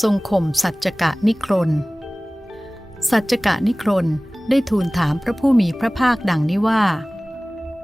ทรงข่มสัจจกะนิครน สัจจกะนิครนได้ทูลถามพระผู้มีพระภาคดังนี้ว่า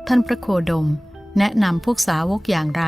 ท่านพระโคดม แนะนำพวกสาวกอย่างไร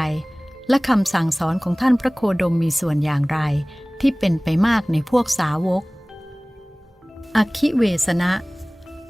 และคำสั่งสอนของท่านพระโคดมมีส่วนอย่างไร ที่เป็นไปมากในพวกสาวก อคิเวสนะ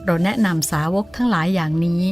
เราแนะนำสาวกทั้งหลายอย่างนี้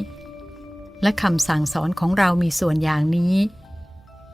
และคำสั่งสอนของเรามีส่วนอย่างนี้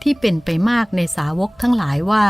ที่เป็นไปมากในสาวกทั้งหลายว่า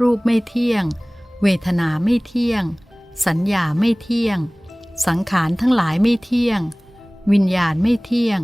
รูปไม่เที่ยง เวทนาไม่เที่ยง สัญญาไม่เที่ยง สังขารทั้งหลายไม่เที่ยง วิญญาณไม่เที่ยง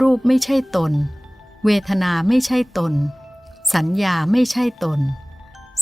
รูปไม่ใช่ตน เวทนาไม่ใช่ตน สัญญาไม่ใช่ตน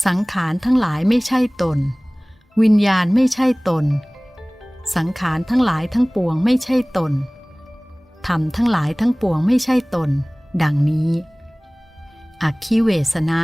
สังขารทั้งหลายไม่ใช่ตน วิญญาณไม่ใช่ตน สังขารทั้งหลายทั้งปวงไม่ใช่ตนธรรมทั้งหลายทั้งปวงไม่ใช่ตน ดังนี้อคิเวสนะ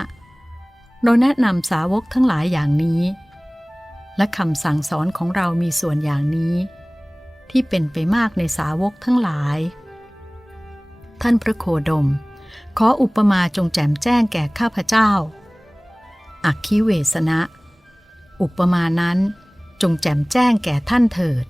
เราแนะนำสาวกทั้งหลายอย่างนี้ และคำสั่งสอนของเรามีส่วนอย่างนี้ ที่เป็นไปมากในสาวกทั้งหลาย ท่านพระโคดม ขออุปมาจงแจมแจ้งแก่ข้าพเจ้า อักคิเวสนะ อุปมานั้นจงแจมแจ้งแก่ท่านเถิด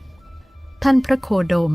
ท่านพระโคดม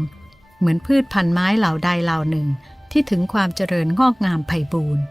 เหมือนพืชพันไม้เหล่าใดเหล่าหนึ่งที่ถึงความเจริญงอกงามไพบูรณ์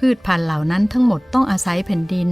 พืชพันธุ์เหล่านั้นทั้งหมดต้องอาศัยแผ่นดิน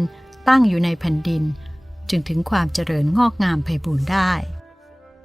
ตั้งอยู่ในแผ่นดิน จึงถึงความเจริญงอกงามไพบูรณ์ได้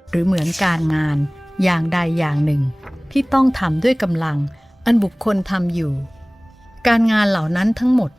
หรือเหมือนการงานอย่างใดอย่างหนึ่ง ที่ต้องทำด้วยกำลัง อันบุคคลทำอยู่ การงานเหล่านั้นทั้งหมด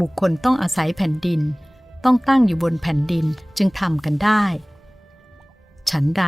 บุคคลต้องอาศัยแผ่นดิน ต้องตั้งอยู่บนแผ่นดินจึงทำกันได้ ฉันใด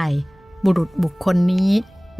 บุรุษบุคคลนี้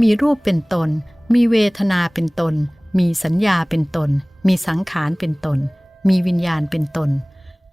มีรูปเป็นตน มีเวทนาเป็นตน มีสัญญาเป็นตน มีสังขารเป็นตน มีวิญญาณเป็นตน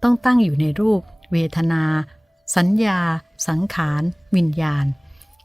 ต้องตั้งอยู่ในรูป เวทนา สัญญา สังขาร วิญญาณ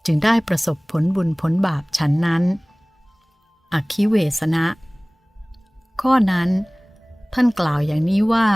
จึงได้ประสบผลบุญผลบาปฉันนั้นอคิเวสนะ ข้อนั้น ท่านกล่าวอย่างนี้ว่า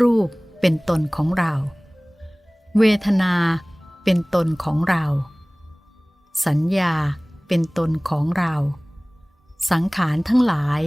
รูปเป็นตนของเรา เวทนาเป็นตนของเรา สัญญาเป็นตนของเรา สังขารทั้งหลาย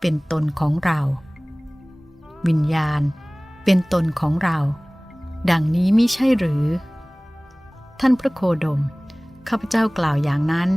เป็นตนของเรา วิญญาณเป็นตนของเรา ดังนี้มิใช่หรือ ท่านพระโคดม ข้าพเจ้ากล่าวอย่างนั้น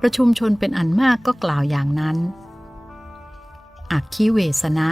ประชุมชนเป็นอันมากก็กล่าวอย่างนั้นอักคิเวสนะ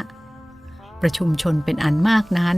ประชุมชนเป็นอันมากนั้น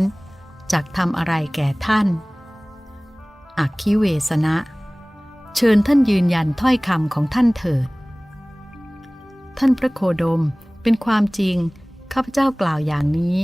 จักทำอะไรแก่ท่านอักคิเวสนะ เชิญท่านยืนยันถ้อยคำของท่านเถิด ท่านพระโคดม เป็นความจริง ข้าพเจ้ากล่าวอย่างนี้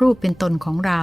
รูปเป็นตนของเรา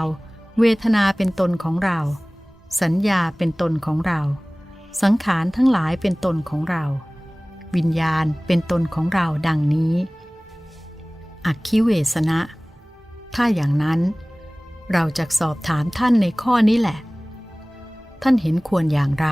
เวทนาเป็นตนของเรา สัญญาเป็นตนของเรา สังขารทั้งหลายเป็นตนของเรา วิญญาณเป็นตนของเราดังนี้ อักคิเวสนะ ถ้าอย่างนั้นเราจะสอบถามท่านในข้อนี้แหละ ท่านเห็นควรอย่างไร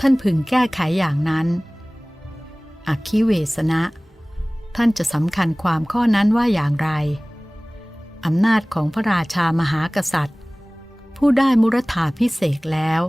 ท่านพึงแก้ไขอย่างนั้นอักคิเวสนะ ท่านจะสำคัญความข้อนั้นว่าอย่างไร อำนาจของพระราชามหากษัตริย์ ผู้ได้มุรธาพิเศษแล้ว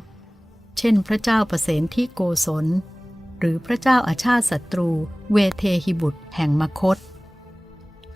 เช่นพระเจ้าประเสนที่โกศล หรือพระเจ้าอาชาติศัตรูเวเทหิบุตรแห่งมคต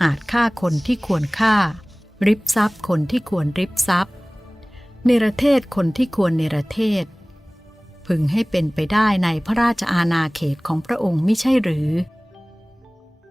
อาจฆ่าคนที่ควรฆ่า ริบทรัพย์คนที่ควรริบทรัพย์ เนรเทศคนที่ควรเนรเทศ พึงให้เป็นไปได้ในพระราชอาณาเขตของพระองค์ไม่ใช่หรือ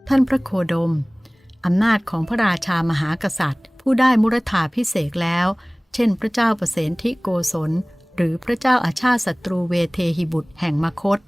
ท่านพระโคดม อำนาจของพระราชามหากษัตริย์ ผู้ได้มุรธาพิเศษแล้ว เช่นพระเจ้าประเสนทิโกศล หรือพระเจ้าอาชาติศัตรูเวเทหิบุตรแห่งมคต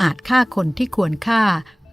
อาจฆ่าคนที่ควรฆ่า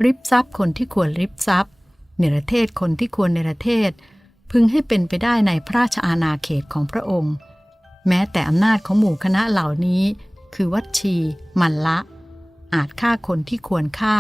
ริบทรัพย์คนที่ควรริบทรัพย์ เนรเทศคนที่ควรเนรเทศ พึงให้เป็นไปได้ในพระราชอาณาเขตของพระองค์ แม้แต่อำนาจของหมู่คณะเหล่านี้ คือวัชี มันละ อาจฆ่าคนที่ควรฆ่า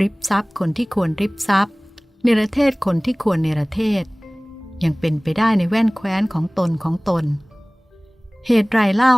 ริบทรัพย์คนที่ควรริบทรัพย์เนรเทศคนที่ควรเนรเทศ ยังเป็นไปได้ในแว่นแคว้นของตนของตน เหตุไรเล่า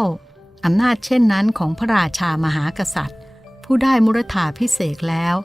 อำนาจเช่นนั้นของพระราชามหากษัตริย์ ผู้ได้มุรธาพิเศษแล้ว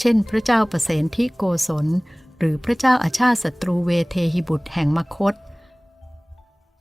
เช่นพระเจ้าประเสนทิโกศล หรือพระเจ้าอาชาติศัตรูเวเทหิบุตรแห่งมคต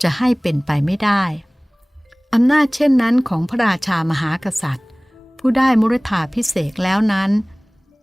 จะให้เป็นไปไม่ได้อำนาจเช่นนั้นของพระราชามหากษัตริย์ ผู้ได้มุรธาพิเศษแล้วนั้น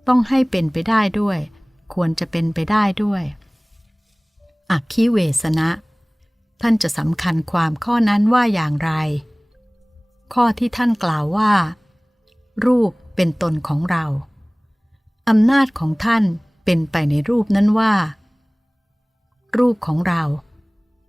ต้องให้เป็นไปได้ด้วย ควรจะเป็นไปได้ด้วยอักคิเวสนะ ท่านจะสำคัญความข้อนั้นว่าอย่างไร ข้อที่ท่านกล่าวว่า รูปเป็นตนของเราอำนาจของท่านเป็นไปในรูปนั้นว่า รูปของเรา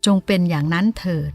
จงเป็นอย่างนั้นเถิด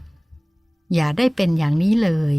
อย่าได้เป็นอย่างนี้เลย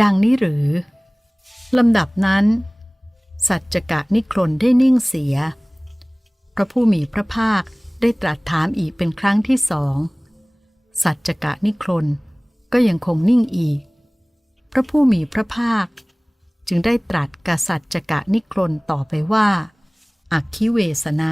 ดังนี้หรือลำดับนั้น สัจจกะนิครนได้นิ่งเสีย พระผู้มีพระภาคได้ตรัสถามอีกเป็นครั้งที่สองสัจจกะนิครนก็ยังคงนิ่งอีก พระผู้มีพระภาค จึงได้ตรัสกับสัจจกะนิครนต่อไปว่า อักขิเวสนะ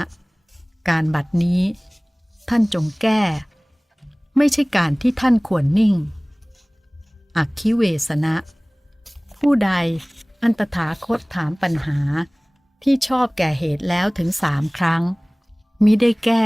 การบัดนี้ ท่านจงแก้ ไม่ใช่การที่ท่านควรนิ่ง อักขิเวสนะ ผู้ใด อันตถาคตถามปัญหาที่ชอบแก่เหตุแล้วถึงสามครั้ง มิได้แก้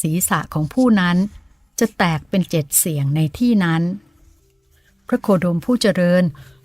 ศีรษะของผู้นั้นจะแตกเป็นเจ็ดเสียงในที่นั้น พระโคดมผู้เจริญ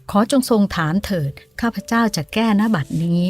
ขอจงทรงถามเถิด ข้าพเจ้าจะแก้หน้าบัดนี้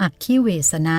อักขิเวสนะ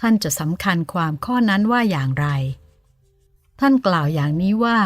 ท่านจะสำคัญความข้อนั้นว่าอย่างไร ท่านกล่าวอย่างนี้ว่า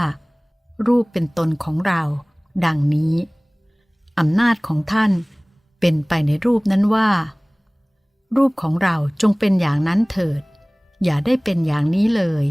รูปเป็นตนของเรา ดังนี้ อำนาจของท่าน เป็นไปในรูปนั้นว่า รูปของเราจงเป็นอย่างนั้นเถิด อย่าได้เป็นอย่างนี้เลย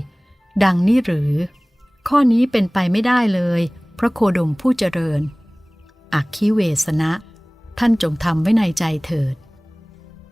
ดังนี้หรือ ข้อนี้เป็นไปไม่ได้เลย พระโคดมผู้เจริญ อักขิเวสนะ ท่านจงทำไว้ในใจเถิด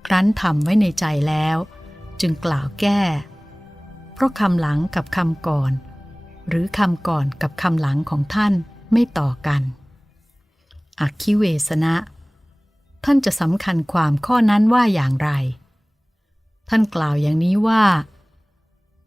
ครั้นทำไว้ในใจแล้ว จึงกล่าวแก้ เพราะคำหลังกับคำก่อน หรือคำก่อนกับคำหลังของท่านไม่ต่อกัน อักขิเวสนะ ท่านจะสำคัญความข้อนั้นว่าอย่างไร ท่านกล่าวอย่างนี้ว่า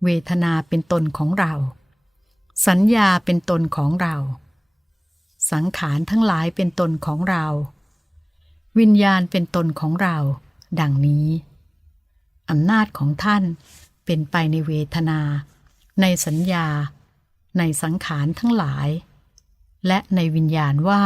เวทนาเป็นตนของเรา สัญญาเป็นตนของเรา สังขารทั้งหลายเป็นตนของเรา วิญญาณเป็นตนของเรา ดังนี้อำนาจของท่านเป็นไปในเวทนา ในสัญญา ในสังขารทั้งหลาย และในวิญญาณว่า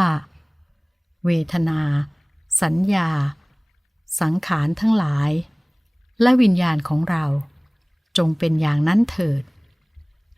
เวทนา สัญญา สังขารทั้งหลาย และวิญญาณของเรา จงเป็นอย่างนั้นเถิด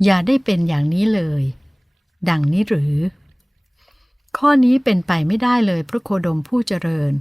อย่าได้เป็นอย่างนี้เลย ดังนี้หรือ ข้อนี้เป็นไปไม่ได้เลยพระโคดมผู้เจริญ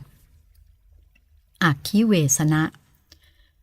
อักขิเวสนะ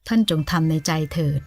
ท่านจงทำในใจเถิด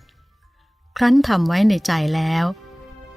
ครั้นทำไว้ในใจแล้ว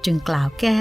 จึงกล่าวแก้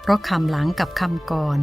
เพราะคำหลังกับคำก่อน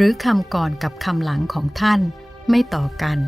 หรือคำก่อนกับคำหลังของท่านไม่ต่อกัน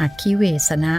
อักขิเวสนะ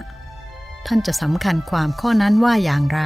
ท่านจะสำคัญความข้อนั้นว่าอย่างไร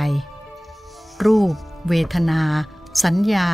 รูป เวทนา สัญญา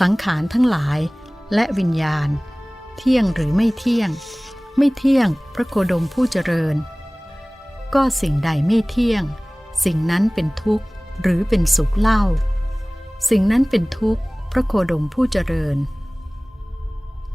สังขารทั้งหลาย และวิญญาณ เที่ยงหรือไม่เที่ยง ไม่เที่ยงพระโคดมผู้เจริญ ก็สิ่งใดไม่เที่ยง สิ่งนั้นเป็นทุกข์หรือเป็นสุขเล่า สิ่งนั้นเป็นทุกข์พระโคดมผู้เจริญ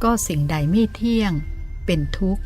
ก็สิ่งใดไม่เที่ยง เป็นทุกข์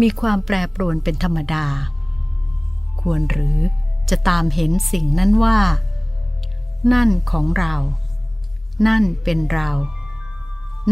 มีความแปรปรวนเป็นธรรมดา ควรหรือจะตามเห็นสิ่งนั้นว่า นั่นของเรา นั่นเป็นเรา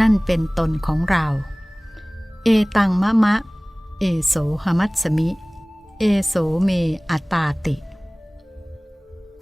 นั่นเป็นตนของเรา เอตังมะมะ เอโสหมัตสมิ เอโสเมอัตาติ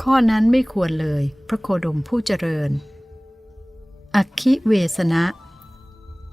ข้อนั้นไม่ควรเลย พระโคดมผู้เจริญอักขิเวสนะ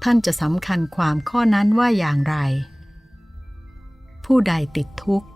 ท่านจะสำคัญความข้อนั้นว่าอย่างไร ผู้ใดติดทุกข์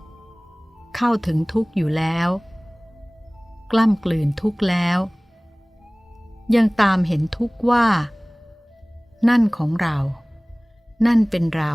เข้าถึงทุกข์อยู่แล้ว กล้ำกลืนทุกข์แล้ว ยังตามเห็นทุกข์ว่า นั่นของเรา นั่นเป็นเรา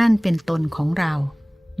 นั่นเป็นตนของเรา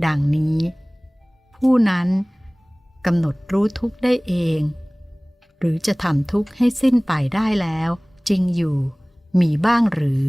ดังนี้ ผู้นั้นกำหนดรู้ทุกข์ได้เอง หรือจะทำทุกข์ให้สิ้นไปได้แล้ว จริงอยู่ มีบ้างหรือ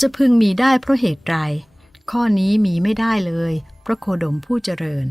จะพึงมีได้เพราะเหตุไรข้อนี้มีไม่ได้เลย พระโคดมผู้เจริญ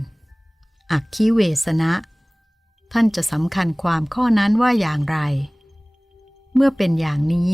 อักขิเวสนะ ท่านจะสำคัญความข้อนั้นว่าอย่างไร เมื่อเป็นอย่างนี้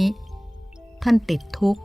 ท่านติดทุกข์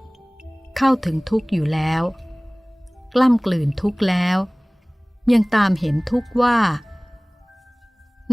เข้าถึงทุกข์อยู่แล้ว กล้ำกลืนทุกข์แล้ว ยังตามเห็นทุกข์ว่า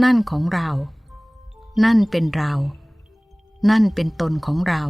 นั่นของเรา นั่นเป็นเรา นั่นเป็นตนของเรา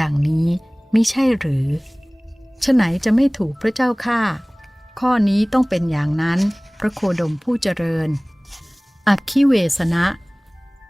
ดังนี้มิใช่หรือฉะไหนจะไม่ถูกพระเจ้าข้าข้อนี้ต้องเป็นอย่างนั้น พระโคดมผู้เจริญ อักขิเวสนะ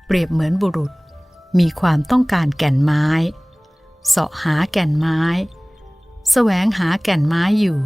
เปรียบเหมือนบุรุษ มีความต้องการแก่นไม้ เสาะหาแก่นไม้แสวงหาแก่นไม้อยู่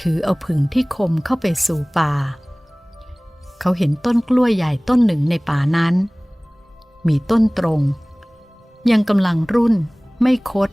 ถือเอาผึ่งที่คมเข้าไปสู่ป่า เขาเห็นต้นกล้วยใหญ่ต้นหนึ่งในป่านั้น มีต้นตรง ยังกำลังรุ่น ไม่คด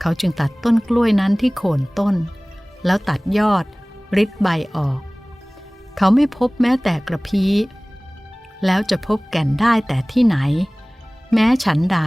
เขาจึงตัดต้นกล้วยนั้นที่โคนต้น แล้วตัดยอดริดใบออก เขาไม่พบแม้แต่กระพี้แล้วจะพบแก่นได้แต่ที่ไหน แม้ฉันใด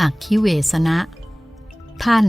อักคิเวสนะ ท่าน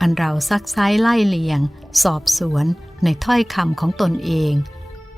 อันเราซักไซ้ไล่เลียง สอบสวนในถ้อยคำของตนเอง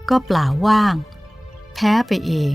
ก็เปล่าว่าง แพ้ไปเอง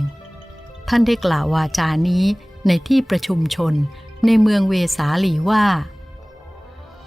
ท่านได้กล่าววาจานี้ ในที่ประชุมชนในเมืองเวสาลีว่า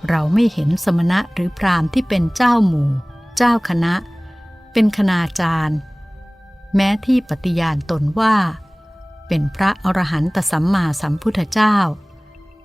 เราไม่เห็นสมณะหรือพราหมณ์ที่เป็นเจ้าหมู่ เจ้าคณะ เป็นคณาจารย์ แม้ที่ปฏิญาณตนว่า เป็นพระอรหันตสัมมาสัมพุทธเจ้า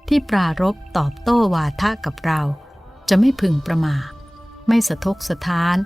ที่ปรารบตอบโต้วาทะกับเรา จะไม่พึงประมาทไม่สะทกสะท้าน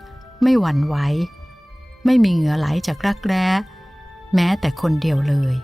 ไม่หวั่นไหวไม่มีเหงื่อไหลจากรักแร้ แม้แต่คนเดียวเลย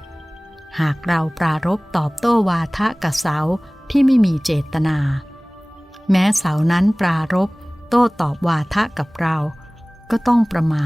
หากเราปรารบตอบโต้วาทะกับเสาที่ไม่มีเจตนา แม้เสานั้นปรารบโต้ตอบวาทะกับเรา ก็ต้องประมา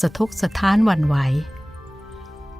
สะทกสะท้านวันไหว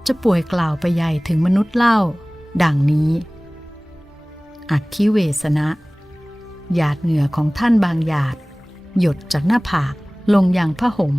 จะป่วยกล่าวไปใหญ่ถึงมนุษย์เล่า ดังนี้อักคิเวสนะ หยาดเหงื่อของท่านบางหยาด หยดจากหน้าผากลงอยังผ้าห่ม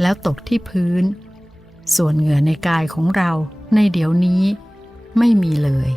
แล้วตกที่พื้น ส่วนเหงื่อในกายของเรา ในเดี๋ยวนี้ไม่มีเลย